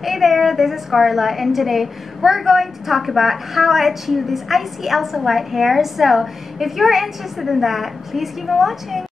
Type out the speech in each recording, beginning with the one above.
Hey there, this is Carla and today we're going to talk about how I achieved this icy Elsa white hair. So if you're interested in that, please keep on watching.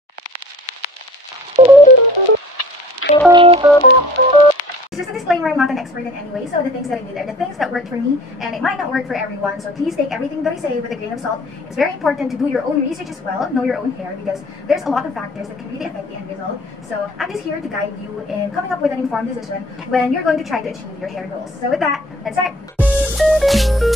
Just a disclaimer, I'm not an expert in any way, so the things that I did are the things that worked for me, and it might not work for everyone, so please take everything that I say with a grain of salt. It's very important to do your own research as well, know your own hair, because there's a lot of factors that can really affect the end result. So I'm just here to guide you in coming up with an informed decision when you're going to try to achieve your hair goals. So with that, let's start!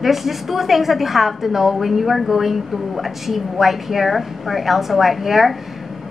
There's just two things that you have to know when you are going to achieve white hair or Elsa white hair.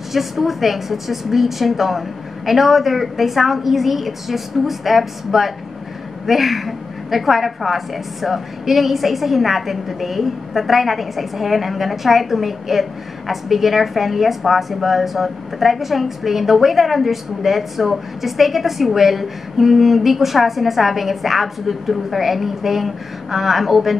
It's just two things. It's just bleach and tone. I know they they sound easy. It's just two steps, but they're they're quite a process. So, yun yung isa-isahin natin today. Tatry natin isa-isahin. I'm gonna try to make it as beginner-friendly as possible. So, tatry ko siyang explain the way that I understood it. So, just take it as you will. Hindi ko siya sinasabing it's the absolute truth or anything. Uh, I'm open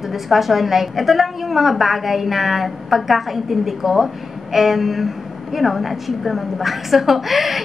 to discussion. Like, ito lang yung mga bagay na pagkakaintindi ko. And, you know, na-achieve ko naman, di ba? So,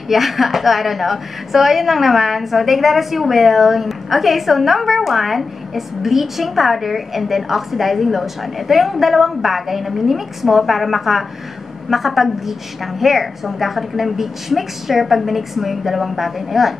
yeah. So, I don't know. So, ayun lang naman. So, take that as you will. Okay, so number one is bleaching powder and then oxidizing lotion. Ito yung dalawang bagay na minimix mo para maka makapag-bleach ng hair. So, magkakaroon ka ng bleach mixture pag minix mo yung dalawang bagay na yun.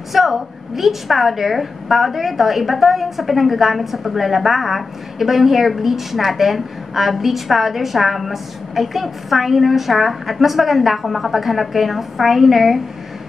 So, bleach powder, powder ito, iba to yung sa pinanggagamit sa paglalaba ha. Iba yung hair bleach natin. Uh, bleach powder siya, mas, I think, finer siya. At mas maganda kung makapaghanap kayo ng finer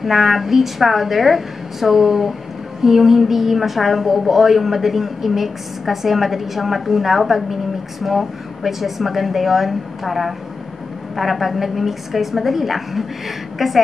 na bleach powder. So, yung hindi masyadong buo-buo, yung madaling i-mix kasi madali siyang matunaw pag minimix mo, which is maganda yon para para pag nagmi-mix kayo, madali lang. kasi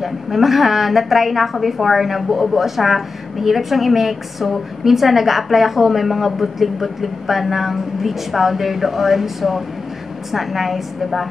yan. May mga na-try na ako before na buo-buo siya. Mahirap siyang i-mix. So, minsan nag apply ako. May mga butlig-butlig pa ng bleach powder doon. So, it's not nice, ba diba?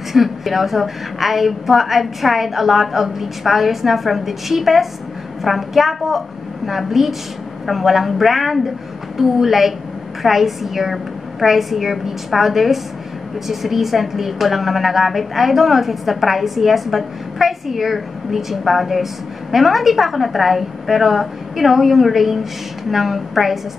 you know, so, I've, I've tried a lot of bleach powders na from the cheapest, from Quiapo, na bleach, from walang brand, to like pricier, pricier bleach powders which is recently ko lang naman nagamit. I don't know if it's the priciest, but pricier bleaching powders. May mga hindi pa ako na-try, pero, you know, yung range ng prices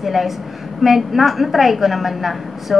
nila is, med, na, na-try ko naman na. So,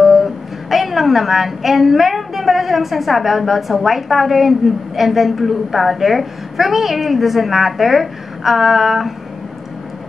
ayun lang naman. And meron din pala silang sinasabi about sa white powder and, and then blue powder. For me, it really doesn't matter. Uh,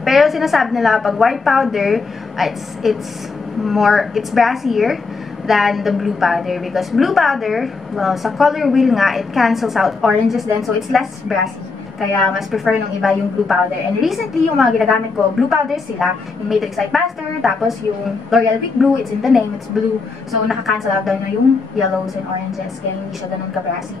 pero sinasabi nila, pag white powder, it's, it's more, it's brassier than the blue powder because blue powder, well, sa color wheel nga, it cancels out oranges then so it's less brassy. Kaya mas prefer nung iba yung blue powder. And recently, yung mga ginagamit ko, blue powder sila. Yung Matrix Light Master, tapos yung L'Oreal Big Blue, it's in the name, it's blue. So, naka-cancel out daw na yung yellows and oranges, kaya hindi siya ganun ka-brassy.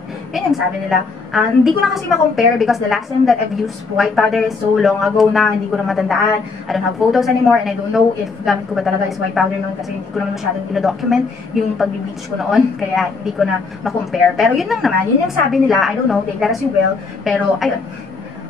Yan yung sabi nila. Uh, hindi ko na kasi ma-compare because the last time that I've used white powder is so long ago na, hindi ko na matandaan. I don't have photos anymore and I don't know if gamit ko ba talaga is white powder noon kasi hindi ko naman masyadong ina-document yung pag-bleach ko noon. Kaya hindi ko na ma-compare. Pero yun lang naman, yun yung sabi nila, I don't know, take that as you will. Pero, ayun,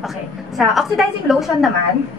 Okay. Sa oxidizing lotion naman,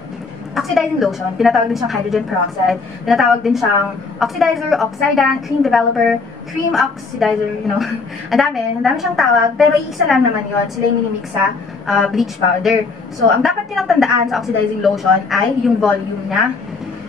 oxidizing lotion, tinatawag din siyang hydrogen peroxide, tinatawag din siyang oxidizer, oxidant, cream developer, cream oxidizer, you know. ang dami, ang dami siyang tawag, pero iisa lang naman yon Sila yung minimix sa uh, bleach powder. So, ang dapat nilang tandaan sa oxidizing lotion ay yung volume niya.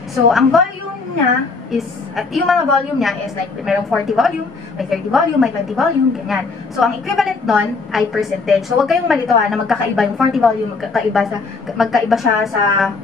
So, ang volume niya is, uh, yung mga volume niya is like, merong 40 volume, may 30 volume, may 20 volume, ganyan. So, ang equivalent nun ay percentage. So, huwag kayong malito ha, na magkakaiba yung 40 volume, magkakaiba, sa, magkaiba siya sa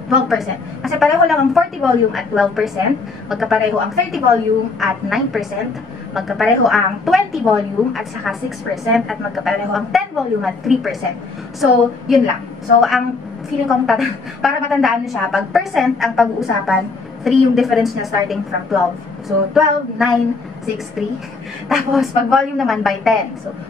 12%. Kasi pareho lang ang 40 volume at 12%, magkapareho ang 30 volume at 9%, magkapareho ang 20 volume at saka 6%, at magkapareho ang 10 volume at 3%. So, yun lang. So, ang feeling ko, para matandaan nyo siya, pag percent ang pag-uusapan, 3 yung difference niya starting from 12. So, 12, 9, 6, 3. Tapos, pag volume naman by 10. So,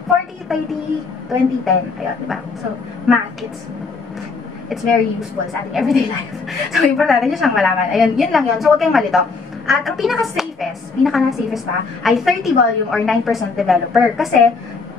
40, 30, 20, 10. Ayun, diba? So, math, it's it's very useful sa ating everyday life. so, importante nyo siyang malaman. Ayun, yun lang yun. So, huwag kayong malito. At ang pinaka-safest, pinaka-safest pa, ay 30 volume or 9% developer. Kasi,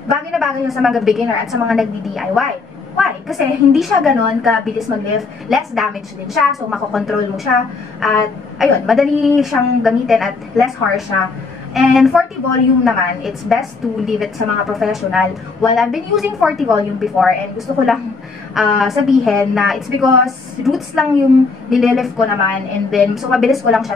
bagay na bagay yun sa mga beginner at sa mga nagdi-DIY. Why? Kasi hindi siya ganon kabilis mag-lift. Less damage din siya. So, makokontrol mo siya. At, ayun, madali siyang gamitin at less harsh siya. And 40 volume naman, it's best to leave it sa mga professional. Well, I've been using 40 volume before and gusto ko lang uh, sabihin na it's because roots lang yung nililift ko naman and then so mabilis ko lang siya.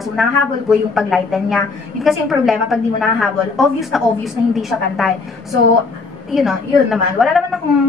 So nahahabol ko yung paglighten niya. Yun kasi yung problema pag di mo nahahabol, obvious na obvious na hindi siya pantay. So, yun know, yun naman. Wala naman akong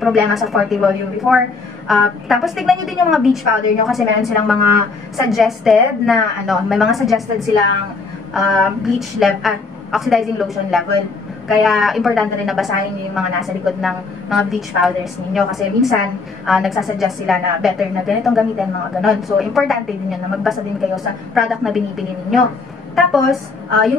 problema sa 40 volume before. Uh, tapos tignan nyo din yung mga beach powder nyo kasi meron silang mga suggested na ano, may mga suggested silang uh, bleach level, ah, oxidizing lotion level. Kaya, importante rin na basahin nyo yung mga nasa likod ng mga bleach powders ninyo. Kasi minsan, uh, nagsasuggest sila na better na ganitong gamitin, mga ganon. So, importante din yun na magbasa din kayo sa product na binibili ninyo. Tapos, uh, yung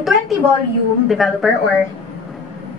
20 volume developer or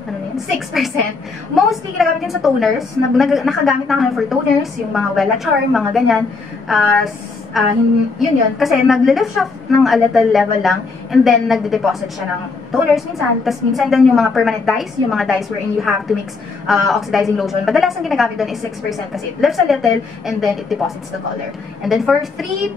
ano yun, 6%. Mostly, ginagamit yun sa toners. Nag, nag, nakagamit na kami for toners, yung mga Wella Charm, mga ganyan. Uh, uh, yun yun. Kasi nagle-lift siya ng a little level lang, and then nagde-deposit siya ng toners minsan. Tapos minsan din yung mga permanent dyes, yung mga dyes wherein you have to mix uh, oxidizing lotion. Madalas ang ginagamit doon is 6% kasi it lifts a little, and then it deposits the color. And then for 3%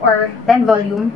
or 10 volume,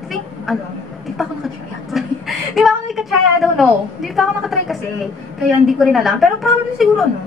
I think, ano, di pa ako nakatry. Di ba ako nakatry? I don't know. Di pa ako nakatry kasi. Kaya hindi ko rin alam. Pero probably siguro, no?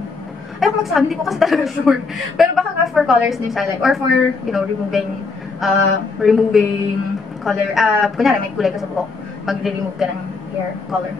Ayoko magsabi, hindi ko kasi talaga sure. Pero baka nga for colors niyo siya, like, or for, you know, removing, uh, removing color, uh, kunyari may kulay ka sa buhok, magre-remove ka ng hair color.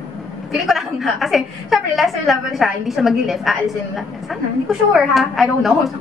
Feeling ko lang nga. Kasi, syempre, lesser level siya. Hindi siya mag-lift. Aalisin lang. Sana. Hindi ko sure, ha? I don't know. So,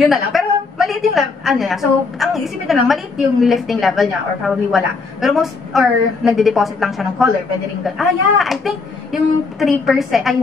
yun na lang. Pero, maliit yung level, ano niya. So, ang isipin ko lang, maliit yung lifting level niya or probably wala. Pero most, or nagde-deposit lang siya ng color. Pwede rin gan. Ah, yeah. I think, yung 3%, ay,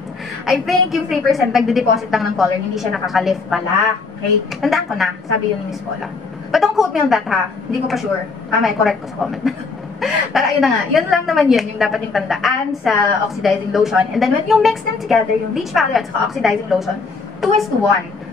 I think yung 3% nagde-deposit lang ng color, hindi siya nakaka-lift pala. Okay? Tandaan ko na. Sabi yun ni Miss Paula. But don't quote me on that, ha? Hindi ko pa sure. Tama, correct ko sa comment. Pero ayun na nga, yun lang naman yun, yung dapat yung tandaan sa oxidizing lotion. And then when you mix them together, yung bleach powder at oxidizing lotion, 2 is to 1.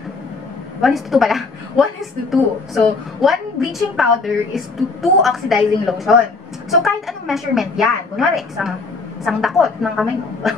1 is to 2 pala. 1 is to 2. So, 1 bleaching powder is to 2 oxidizing lotion. So, kahit anong measurement yan, kunwari, isang, isang dakot ng kamay mo.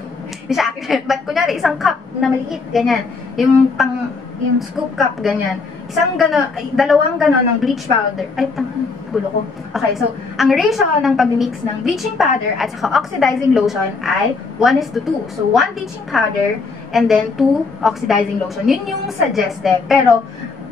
Hindi siya accurate. But, kunwari, isang cup na maliit, ganyan. Yung pang, yung scoop cup, ganyan isang gano, dalawang gano ng bleach powder. Ay, tama, bulo ko. Okay, so, ang ratio ng pag-mix ng bleaching powder at saka oxidizing lotion ay 1 is to 2. So, 1 bleaching powder and then 2 oxidizing lotion. Yun yung suggested. Pero,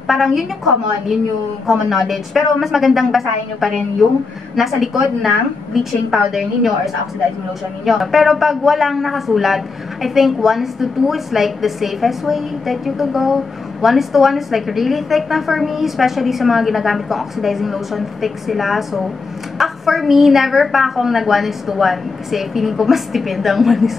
parang yun yung common, yun yung common knowledge. Pero mas magandang basahin nyo pa rin yung nasa likod ng bleaching powder ninyo or sa oxidizing lotion ninyo. Pero pag walang nakasulat, I think 1 is to 2 is like the safest way that you could go. 1 is to 1 is like really thick na for me, especially sa mga ginagamit kong oxidizing lotion, thick sila. So, ah, for me, never pa akong nag 1 is to 1 kasi feeling ko mas tipid ang 1 is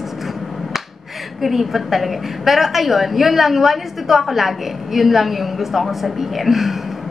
to 2. Kuripot talaga. Pero ayun, yun lang, 1 is to 2 ako lagi. Yun lang yung gusto kong sabihin.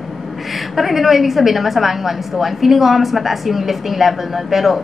Pero hindi naman ibig sabihin na masama yung 1 is to 1. Feeling ko nga mas mataas yung lifting level nun. Pero,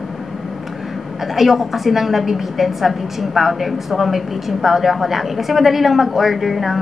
ayoko kasi nang nabibitin sa bleaching powder. Gusto ko may bleaching powder ako lagi. Kasi madali lang mag-order ng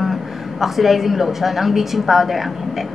oxidizing lotion. Ang bleaching powder ang hindi.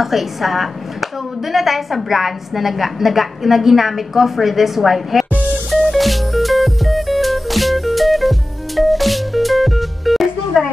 Okay, sa... So, doon na tayo sa brands na, nag, nag, na ginamit ko for this white hair.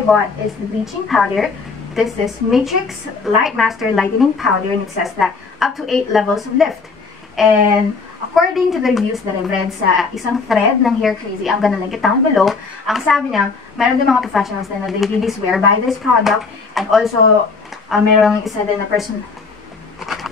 Bought is the bleaching powder. This is Matrix Light Master Lightening Powder and it says that up to 8 levels of lift. And according to the reviews that I've read sa isang thread ng Hair Crazy, I'm gonna link it down below, ang sabi niya, meron din mga professionals na they really swear by this product and also uh, merong isa din na person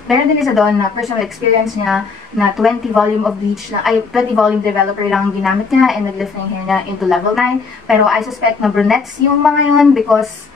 meron din isa doon na personal experience niya na 20 volume of bleach na, ay 20 volume developer lang ang ginamit niya and nag-lift na hair niya into level 9. Pero I suspect na brunettes yung mga yun because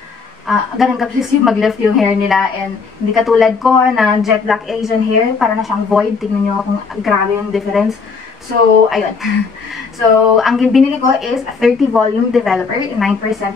uh, ganun kabilis yung mag-lift yung hair nila and hindi katulad ko na jet black Asian hair, para na siyang void. Tingnan nyo kung grabe yung difference. So, ayun. so, ang binili ko is a 30 volume developer, 9%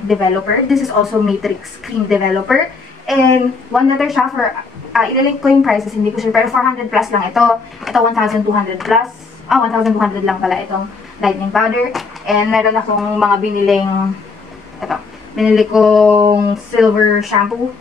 developer. This is also Matrix Cream Developer. And, one letter siya for uh, ilalink ko yung prices, hindi ko sure, pero 400 plus lang ito. Ito 1,200 plus. Ah, oh, 1,200 lang pala itong lightning powder. And meron akong mga biniling, ito, binili kong silver shampoo,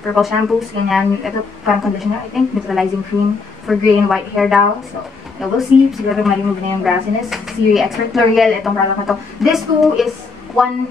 purple shampoos, ganyan. Ito, parang conditioner, I think, neutralizing cream for gray and white hair daw. So, yeah, we'll see. Siguro ma-remove na yung grassiness. Siri Expert L'Oreal, itong product na to. This two is 1,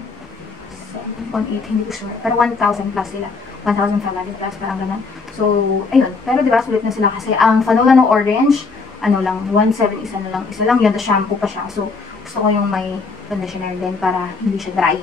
1.8, hindi ko sure. Pero 1,000 plus sila. 1,500 plus, parang ganun. So, ayun. Pero diba, sulit na sila kasi ang Fanola no orange, ano lang, 1.7 isa na lang, isa lang yun, the shampoo pa siya. So, gusto ko yung may conditioner din para hindi siya dry.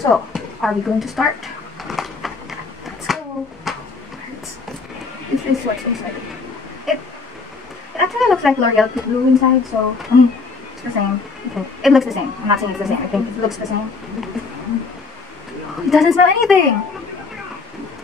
So, are we going to start? Let's go. This is what's inside. It, it actually looks like L'Oreal blue inside, so, I mean, it's the same. Okay. It looks the same. I'm not saying it's the same. I think it looks the same. It doesn't smell anything!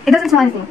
It doesn't smell anything.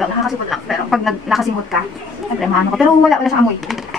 Well, nakakasimot lang. Pero pag nag nakasimot ka, syempre maano ko. Pero wala, wala siyang amoy.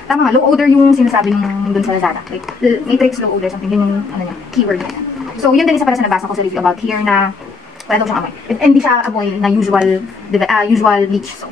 Tama nga, low odor yung sinasabi nung dun sa Lazada. Like, matrix low odor, something. Yun yung, ano niya, keyword niya. So, yun din isa pala sa nabasa ko sa review about here na wala daw siyang amoy. Hindi siya amoy na usual, uh, usual bleach. So,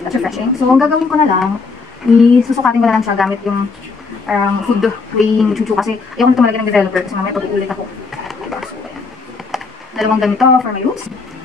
that's refreshing. So, ang gagawin ko na lang, isusukatin ko na lang siya gamit yung parang um, food weighing chuchu kasi ayaw ko tumalagyan ng developer kasi mamaya pag-uulit ako. So, ayan. Dalawang ganito for my roots.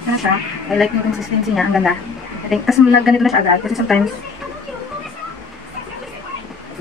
Ano siya? I like yung consistency niya. Ang ganda. I think, kasi ganito na siya agad. Kasi sometimes,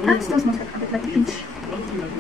ah, still smells like a bit like peach.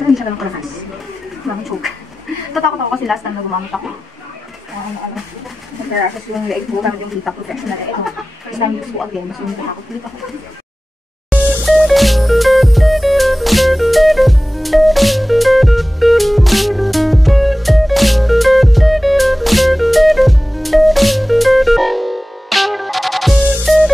Pero hindi siya ganun kalakas. Maraming choke. Tatakot ako kasi last time na gumamit ako. Uh, ano. Nagkarakas yung leeg ko gamit yung kita professional. Ito, first time use ko again. Mas yung natakot ulit ako.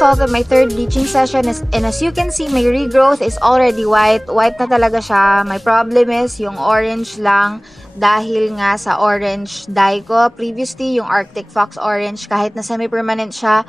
Result of my third bleaching session. And as you can see, my regrowth is already white. White na talaga siya. My problem is yung orange lang dahil nga sa orange dye ko. Previously, yung Arctic Fox Orange, kahit na semi-permanent siya,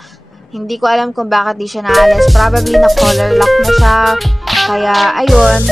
Hindi ko alam kung bakit di siya naalis. Probably na color lock na siya. Kaya, ayun.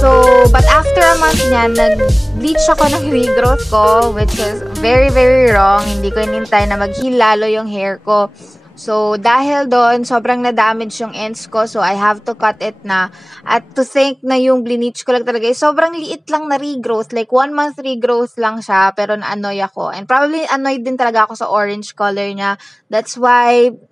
So, but after a month niyan, nag-bleach ako ng regrowth ko, which is very, very wrong. Hindi ko inintay na mag-heal lalo yung hair ko. So, dahil doon, sobrang na-damage yung ends ko. So, I have to cut it na. At to think na yung bleach ko lang talaga, eh, sobrang liit lang na regrowth. Like, one month regrowth lang siya, pero na-annoy ako. And probably annoyed din talaga ako sa orange color niya. That's why,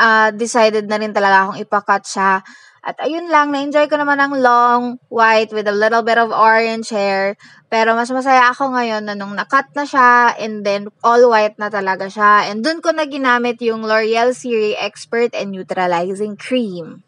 uh, decided na rin talaga akong ipakat siya. At ayun lang, na-enjoy ko naman ang long white with a little bit of orange hair. Pero mas masaya ako ngayon na nung nakat na siya and then all white na talaga siya. And dun ko na ginamit yung L'Oreal Serie Expert and Neutralizing Cream.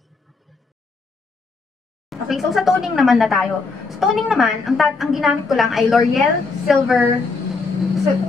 Okay, so sa toning naman na tayo. Sa toning naman, ang, ang ginamit ko lang ay L'Oreal Silver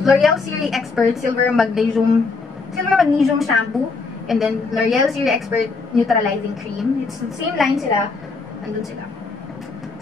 L'Oreal Serie Expert Silver Magnesium Silver Magnesium Shampoo And then, L'Oreal Series Expert Neutralizing Cream. It's the same line sila. Andun sila.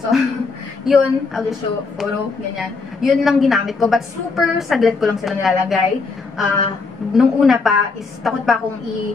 So, yun. I'll just show photo. Ganyan. Yun lang ginamit ko. But super saglit ko lang silang nilalagay. Uh, nung una pa, is takot pa akong i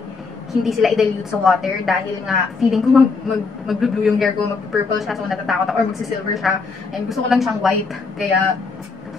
hindi sila i-dilute sa water dahil nga feeling ko mag, mag, mag-blue yung hair ko, mag-purple siya so natatakot ako or magsi-silver siya and gusto ko lang siyang white kaya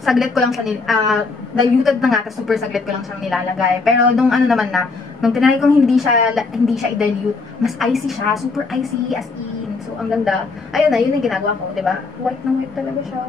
saglit ko lang siya, uh, diluted na nga, super saglit ko lang siyang nilalagay. Pero nung ano naman na, nung tinry kong hindi siya, hindi siya i-dilute, mas icy siya, super icy as in. So, ang ganda. Ayun na, yun yung ginagawa ko, di ba? White na white talaga siya.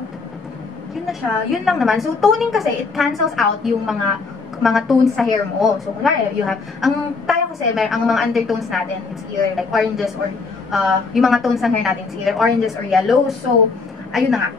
Yun na siya. Yun lang naman. So, toning kasi, it cancels out yung mga mga tones sa hair mo. So, kunwari, you have, ang tayo kasi, may, ang mga undertones natin, it's either like oranges or, uh, yung mga tones ng hair natin, it's either oranges or yellow. So, ayun na nga.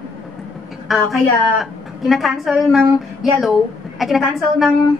Uh, kaya, kinakancel ng yellow, ay kinakancel ng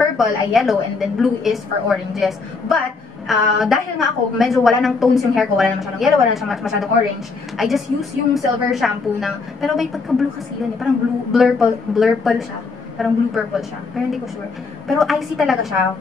purple ay yellow and then blue is for oranges. But, uh, dahil nga ako, medyo wala ng tones yung hair ko, wala na masyadong yellow, wala na masyadong orange, I just use yung silver shampoo na, pero may pagka-blue kasi yun eh, parang blue, blur, blur purple siya. Parang blue purple siya. Pero hindi ko sure. Pero icy talaga siya.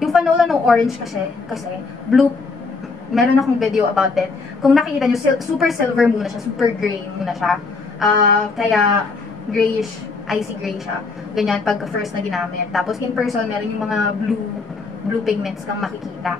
Yung fanola ng orange kasi, kasi blue meron akong video about it. Kung nakikita nyo, sil super silver muna siya, super gray muna siya. Uh, kaya, grayish, icy gray siya. Ganyan pagka first na ginamit. Tapos in person, meron yung mga blue blue pigments kang makikita.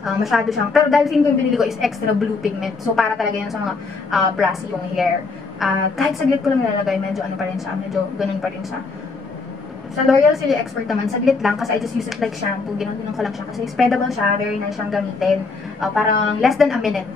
Uh, masyado siyang, pero dahil feeling ko yung binili ko is extra blue pigment. So, para talaga yan sa mga uh, brassy yung hair. Uh, kahit saglit ko lang nilalagay, medyo ano pa rin siya, medyo ganun pa rin siya. Sa L'Oreal Silly Expert naman, saglit lang kasi I just use it like shampoo. Ginanon ko lang siya kasi spreadable siya, very nice siyang gamitin. Uh, parang less than a minute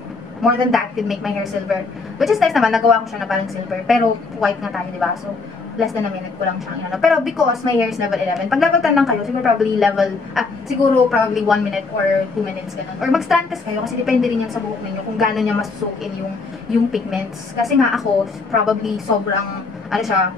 more than that could make my hair silver. Which is nice naman, nagawa ko siya na parang silver. Pero white nga tayo, di ba? So, less than a minute ko lang siyang ano. Pero because my hair is level 11, pag level 10 lang kayo, siguro probably level, ah, siguro probably 1 minute or 2 minutes, ganun. Or mag-strand test kayo kasi depende rin yan sa buhok ninyo kung gaano niya masusoak in yung, yung pigments. Kasi nga ako, probably sobrang, ano siya,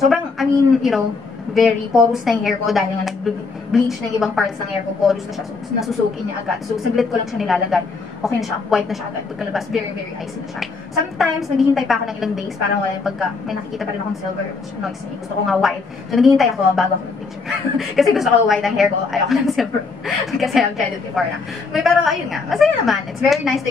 sobrang, I mean, you know, very porous na yung hair ko dahil nga nag-bleach ng ibang parts ng hair ko, porous na siya. So, nasusukin niya agad. So, saglit ko lang siya nilalagay. Okay na siya, white na siya agad. Pagkalabas, very, very icy na siya. Sometimes, naghihintay pa ako ng ilang days, parang wala yung pagka, may nakikita pa rin akong silver, annoys me. Gusto ko nga white. So, naghihintay ako bago ako picture. Kasi gusto ko white ang hair ko, ayoko ng silver. Kasi I've tried it before na. May, pero ayun nga, masaya naman. It's very nice to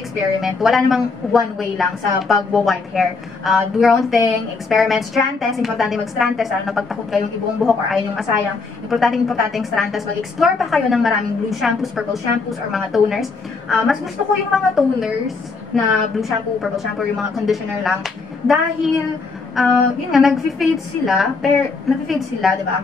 experiment. Wala namang one way lang sa pag-white hair. Uh, do your own thing, experiment, strand test. Importante mag-strand test, lalo na pagtakot kayong ibuong buhok or ayaw yung masayang. Importante, importante test. Mag-explore pa kayo ng maraming blue shampoos, purple shampoos, or mga toners. Uh, mas gusto ko yung mga toners na blue shampoo, purple shampoo, yung mga conditioner lang. Dahil, uh, yun nga, nag-fade sila, pero nag-fade sila, di ba?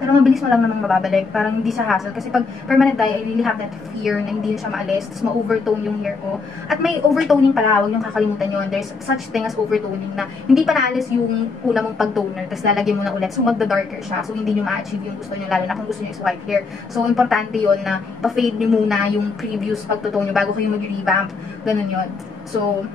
Pero mabilis mo lang namang mababalik. Parang hindi sa hassle. Kasi pag permanent dye, I really have that fear na hindi siya maalis. Tapos ma-overtone yung hair ko. At may overtoning pala. Huwag yung kakalimutan yun. There's such thing as overtoning na hindi pa naalis yung una mong pag-toner. Tapos lalagyan mo na ulit. So magda-darker siya. So hindi nyo ma-achieve yung gusto nyo. Lalo na kung gusto nyo is white hair. So importante yun na pa-fade nyo muna yung previous pagtotone nyo bago kayo mag-revamp. Ganun yun. So,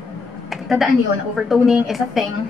tadaan yun. Overtoning is a thing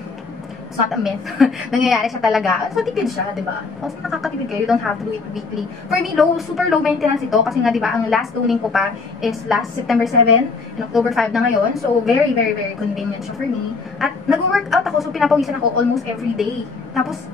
It's not a myth. Nangyayari siya talaga. So, tipid siya, di ba? Kasi nakakatipid kayo, you don't have to do it weekly. For me, low, super low maintenance ito. Kasi nga, di ba, ang last toning ko pa is last September 7 and October 5 na ngayon. So, very, very, very convenient siya for me. At nag-workout ako, so pinapawisan ako almost every day. Tapos,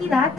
see that?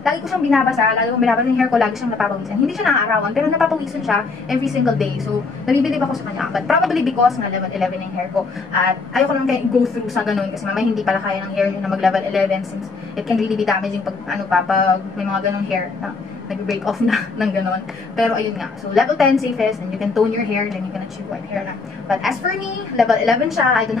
Lagi ko siyang binabasa, lagi kong binabasa yung hair ko, lagi siyang napapawisan. Hindi siya naaarawan, pero napapawisan siya every single day. So, nabibilib ako sa kanya. But probably because na level 11 yung hair ko. At ayoko naman kaya go through sa ganun kasi mamaya hindi pala kaya ng hair nyo na mag level 11 since it can really be damaging pag ano pa, pag may mga ganung hair na nag-break off na ng ganun. Pero ayun nga. So, level 10 safest and you can tone your hair then you can achieve white hair na. But as for me, level 11 siya. I don't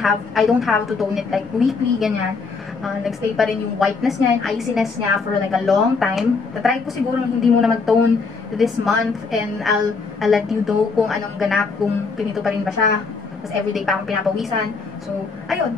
have I don't have to tone it like weekly, ganyan. Uh, nagstay pa rin yung whiteness niya, yung iciness niya for like a long time. Tatry ko siguro hindi muna mag-tone this month and I'll, I'll let you know kung anong ganap, kung pinito pa rin ba siya. Tapos everyday pa akong pinapawisan. So, ayun.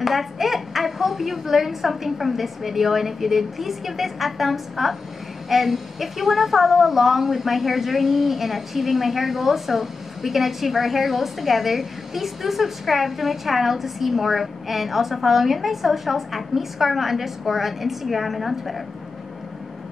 And that's it. I hope you've learned something from this video. And if you did, please give this a thumbs up. And if you want to follow along with my hair journey in achieving my hair goals, so we can achieve our hair goals together, please do subscribe to my channel to see more. And also follow me on my socials at Miss Karma underscore on Instagram and on Twitter.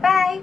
Bye!